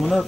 Мене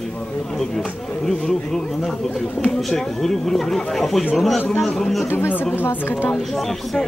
поб'ють. Грю, грю, грю, мене поб'ють. І ще якось грю, грю, грю. А потім ромнет, ромнет, ромнет, ромнет, Дивися, будь ромнет. ласка, там. А куди?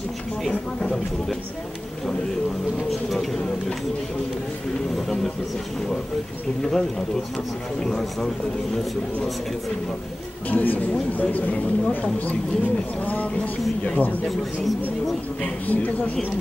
Тут не тут У нас завжди різниця була скидка.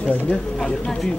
Так, є? Я тупі.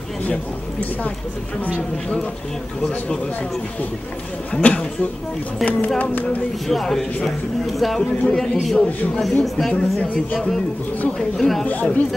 Коли 130 слухай. Мені там все і Завтра не йшла. Завтра я. А він ставиться від тебе. Слухай, а він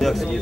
Як це? Я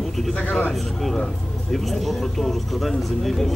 був тоді депутатом сільської ради. Я виступав про того розкладання землі. Він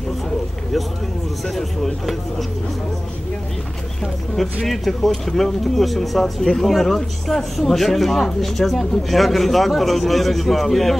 працював. Я ступив за сесію свою, він каже, «Ти школу. Ви приїдьте, хочете, ми вам таку сенсацію зробимо. числа. Як редактора в нас знімали. Як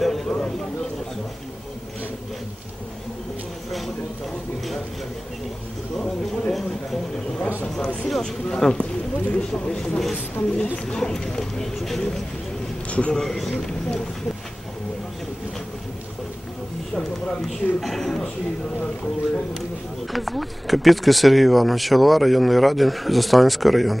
звуть? Капітки Сергій Іванович, голова районної ради Заставинського району.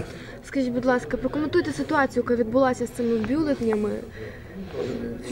Скажіть, будь ласка, прокоментуйте ситуацію, яка відбулася з цими бюлетнями.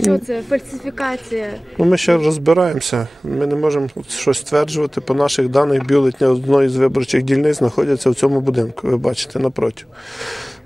Що це? Фальсифікація? Ну, ми ще розбираємося. Ми не можемо щось стверджувати. По наших даних бюлетня одної з виборчих дільниць знаходяться в цьому будинку. Ви бачите напроти.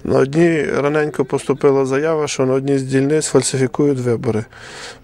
На одній раненько поступила заява, що на одній з дільниць фальсифікують вибори.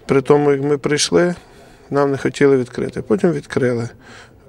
При тому, як ми прийшли, нам не хотіли відкрити. Потім відкрили.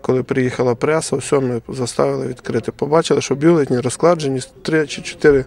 Коли приїхала преса, все ми заставили відкрити. Побачили, що бюлетні розкладені, три чи чотири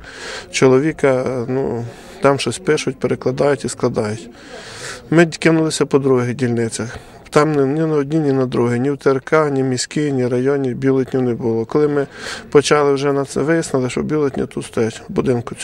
чоловіка ну, там щось пишуть, перекладають і складають. Ми кинулися по других дільницях. Там ні, на одній, ні на другій, ні в ТРК, ні міській, ні районні бюлетнів не було. Коли ми почали вже на це вияснили, що бюлетні тут стоять в будинку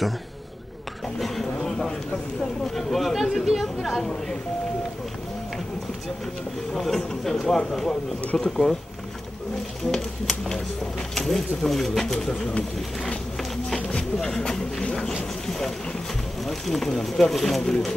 Что такое? Видите, там лиза, что так внутри. Ну, понятно, как это надо лезть?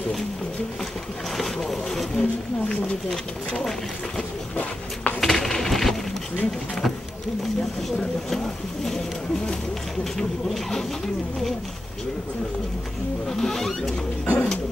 Thank you.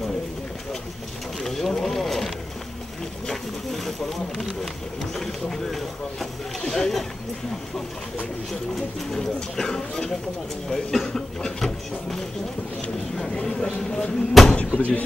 ci powiedzieć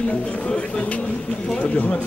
pół. To biorę,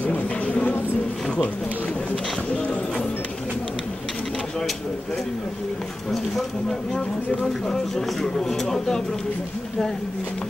to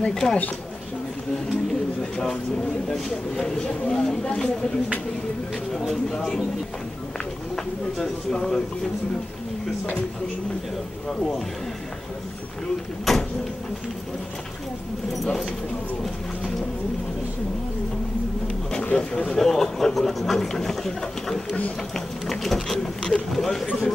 Najkraще. Wow.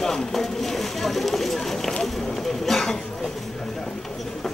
цьому.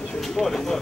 Що Таке?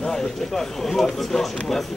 Найкраще.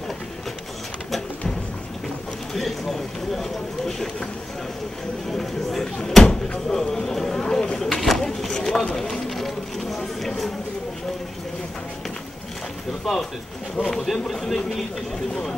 Ярослав Васильович, один працівник міліції чи двоє?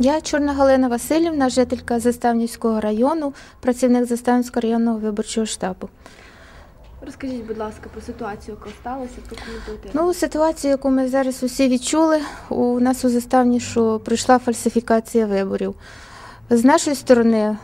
Я Чорна Галина Васильівна, жителька Заставнівського району, працівник Заставнівського районного виборчого штабу. Розкажіть, будь ласка, про ситуацію, яка сталася, прокоментуйте. Ну, ситуацію, яку ми зараз усі відчули, у нас у Заставні, що прийшла фальсифікація виборів. З нашої сторони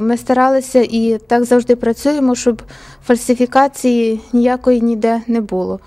ми старалися і так завжди працюємо, щоб фальсифікації ніякої ніде не було.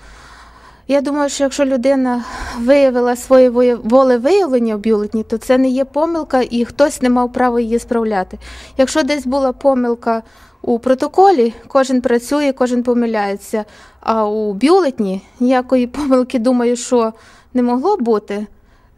Я думаю, що якщо людина виявила своє воє- волевиявлення в бюлетні, то це не є помилка і хтось не мав права її справляти. Якщо десь була помилка у протоколі, кожен працює, кожен помиляється. А у бюлетні ніякої помилки, думаю, що не могло бути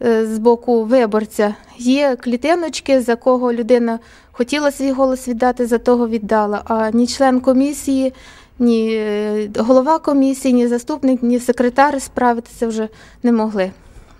е, з боку виборця. Є клітиночки, за кого людина хотіла свій голос віддати, за того віддала. А ні член комісії, ні е, голова комісії, ні заступник, ні секретар справитися вже не могли.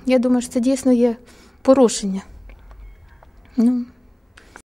Я думаю, що це дійсно є порушення. Ну,